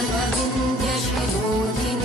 न्द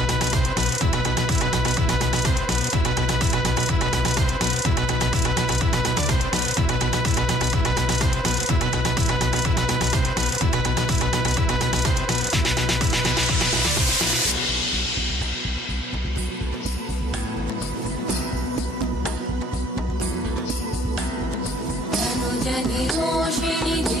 你做去你。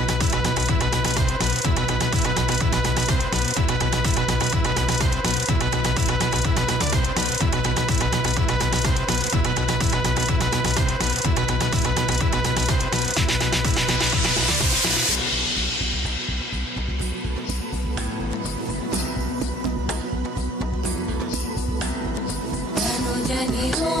你。